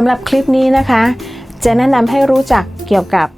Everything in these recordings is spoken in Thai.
สำหรับคลิปนี้นะคะ จะแนะนำให้รู้จักเกี่ยวกับ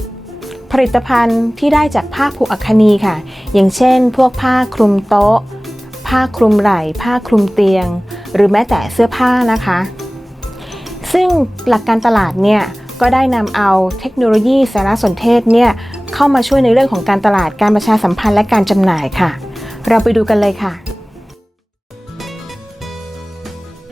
ผลิตภัณฑ์ที่ได้จากผ้าผูกอัคคณีค่ะ อย่างเช่น พวกผ้าคลุมโต๊ะ ผ้าคลุมไหล่ ผ้าคลุมเตียง หรือแม้แต่เสื้อผ้านะคะ ซึ่งหลักการตลาดเนี่ยก็ได้นำเอาเทคโนโลยีสารสนเทศเนี่ยเข้ามาช่วยในเรื่องของการตลาดการประชาสัมพันธ์และการจำหน่ายค่ะ เราไปดูกันเลยค่ะ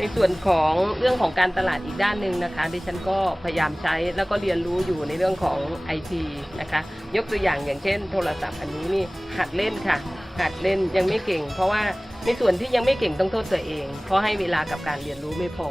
ในส่วนของเรื่องของการตลาดอีกด้านหนึ่งนะคะ ดิฉันก็พยายามใช้แล้วก็เรียนรู้อยู่ในเรื่องของไอทีนะคะ ยกตัวอย่างอย่างเช่น โทรศัพท์อันนี้นี่หัดเล่นค่ะ หัดเล่นยังไม่เก่ง เพราะว่าในส่วนที่ยังไม่เก่งต้องโทษตัวเอง เพราะให้เวลากับการเรียนรู้ไม่พอ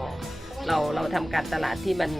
เราเราทำการตลาดที่มัน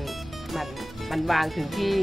มันมันวางถึงที่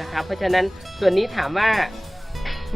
นะคะ เพราะฉะนั้นส่วนนี้ถามว่า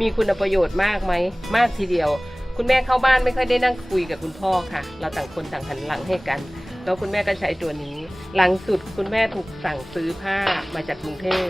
มีคุณประโยชน์มากไหมมากทีเดียวคุณแม่เข้าบ้านไม่ค่อยได้นั่งคุยกับคุณพ่อค่ะ เราต่างคนต่างหันหลังให้กัน แล้วคุณแม่ก็ใช้ตัวนี้ หลังสุดคุณแม่ถูกสั่งซื้อผ้ามาจากกรุงเทพ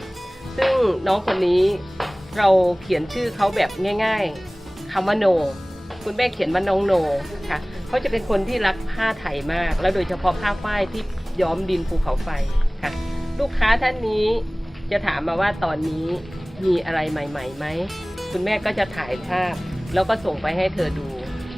ซึ่งน้องคนนี้เราเขียนชื่อเขาแบบง่าย ๆคำว่าโน คุณแม่เขียนว่าน้องโนค่ะเขาจะเป็นคนที่รักผ้าไทยมาก แล้วโดยเฉพาะผ้าฝ้ายที่ย้อมดินภูเขาไฟค่ะ ลูกค้าท่านนี้จะถามมาว่าตอนนี้มีอะไรใหม่ๆไหมคุณแม่ก็จะถ่ายภาพ แล้วก็ส่งไปให้เธอดู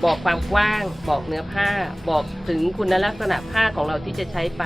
บอกความกว้าง บอกเนื้อผ้า บอกถึงคุณลักษณะผ้าของเราที่จะใช้ไป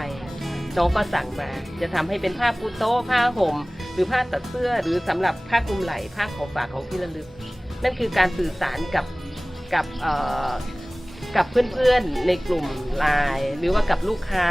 น้องก็สั่งมา จะทำให้เป็นผ้าปูโต๊ะผ้าห่ม หรือผ้าตัดเสื้อ หรือสำหรับผ้าคลุมไหล่ผ้าของฝากของที่ระลึก นั่นคือการสื่อสารกับกับเอ่อกับเพื่อนๆในกลุ่มไลน์หรือว่ากับลูกค้า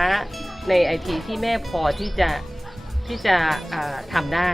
ในไอทีที่แม่พอที่จะที่จะทำได้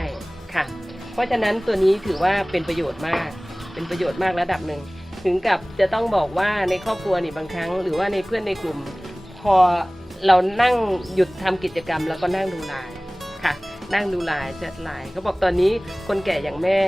ค่ะ เพราะฉะนั้นตัวนี้ถือว่าเป็นประโยชน์มาก เป็นประโยชน์มากระดับหนึ่ง ถึงกับจะต้องบอกว่าในครอบครัวนี่บางครั้ง หรือว่าในเพื่อนในกลุ่ม พอเรานั่งหยุดทำกิจกรรม แล้วก็นั่งดูไลน์ค่ะ นั่งดูไลน์แชทไลน์เขาบอกตอนนี้คนแก่อย่างแม่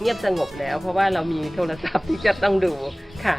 เงียบสงบแล้ว เพราะว่าเรามีโทรศัพท์ที่จะต้องดูค่ะ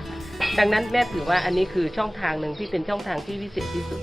ดังนั้นแม่ถือว่าอันนี้คือช่องทางหนึ่งที่เป็นช่องทางที่พิเศษที่สุด